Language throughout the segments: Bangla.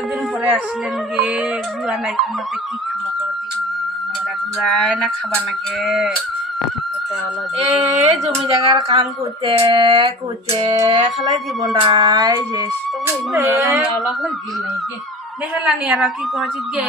কতদিন পরে আসলেন গে? গুয়া নাই খামাতে কি খামো কদিন আমরা গুয়ায় না খাবা নাকে এ জমি জায়গার কাম করতে করতে খালাই জীবনটাই শেষ। নেহেলা নি আর কি কহছি গে?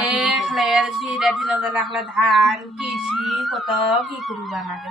খালে দিরা দিন বেলা খালে ধান কিছি কত কি করিবা না গে?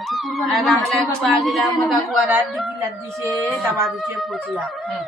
খালে কুয়া দিলা মদা কুয়ারা ডিগিলা দিছে দাবা দিছে পচিয়া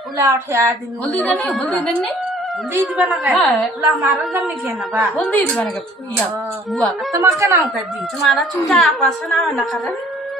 উলা উঠে দিন হলদি দেননি হলদি দেননি হলদি দিবা না গে হ্যাঁ। উলা মারো জানি খেয়ে বা হলদি দিবা নাকি ইয়া বুয়া তোমার কেন উঠে দি তোমার চিন্তা পাশে না না খালে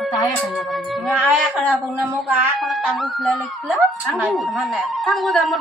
তাই খাইয়া পারে আয়া করা বংনা মোক আখন টাঙ্গু খুলে লিখলে কাঙ্গু দে আমার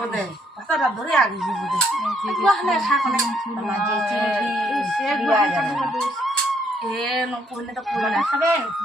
বোধে ভাষাটা ধরে কুয়া হলে খা খালে মাঝে চিরকি সে ন খাবেন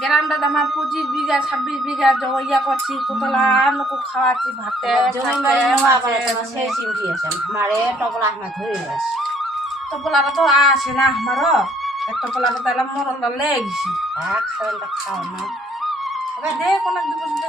গ্রামটা আমার পঁচিশ বিঘা ছাব্বিশ বিঘা জয়া করছি কতলা লোক খাওয়াচ্ছি ভাতে গেছে। টপলাটা তো আছে না আমারও। টপলাটা তাহলে মরণটা লেগেছি তা খাও না। দে কোনাক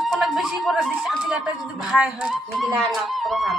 কোনাক বেশি করে দিচ্ছি আজকে যদি ভাই হয়। না করো। কাম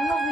মন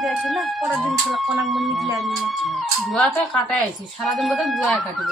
বুয়াতে কাটাই আছি সারাদিন বোধ বুয়া কাটিব।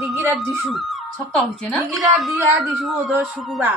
ডিগিরা দিছু সপ্তাহ হচ্ছে না? ডিগিরা দিয়া দিছু ওদের শুকুবা।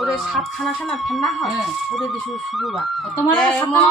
ওরে সাত খানা খানা ঠান্ডা হয়। ওরে দিছু শুকুবা। তোমার সপ্তাহ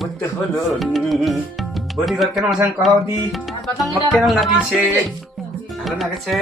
বলতে হলো বডিঘর কেন আছেন কহ দি? কেন নাপিছে ভালো লাগেছে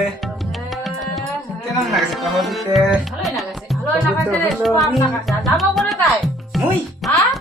কেন লাগেছে কহ দিতে? ভালোই লাগাছে ভালোই লাগাইছে রে সোয়াব লাগাইছে দামও করে তাই মুই হ্যাঁ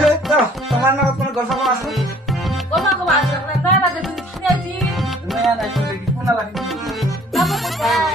এই তো তোমার নামত কোনো গল্প কম আছে গোমা গোমা আছে না না লাগে তুমি খালি আছি নয়া নাই তুমি দেখি কোনা লাগি দামও করে তাই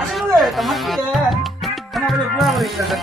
আসলে রে তোমার কি রে তোমার বলে বুয়া বলে গেছে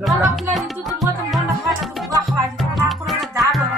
দামও কিনা দিতু তুমি মত মন খাই না তুমি খাওয়া দিতে না করে যা বলো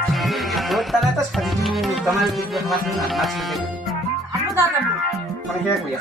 তোর তালে তো সাজি তোমার কি কথা না নাচি দেখি আমি দাদা বল মানে কে কইয়া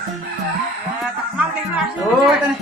মা দেখো আসলে ও তানে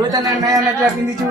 ও তানে নয়া নয়া পিন্দিছু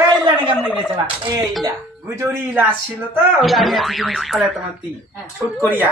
এই লানি কাম নিয়ে চলা এই লা গুজরি ইলা ছিল তো ওই আমি আছি তুমি সকালে তোমার তি শুট করিয়া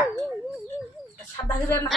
না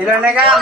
ইলা নেগাম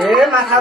এ মাথা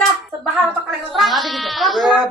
যা বাহার তো কালে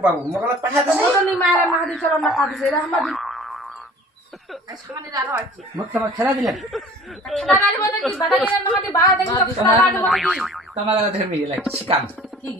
বাবু মগলা পাঠা দে নি মাহাদি চলো না কাদি খেলা দিলেন দেখি শিকাম কি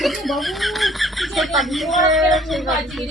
গে বাবু সেই পাবি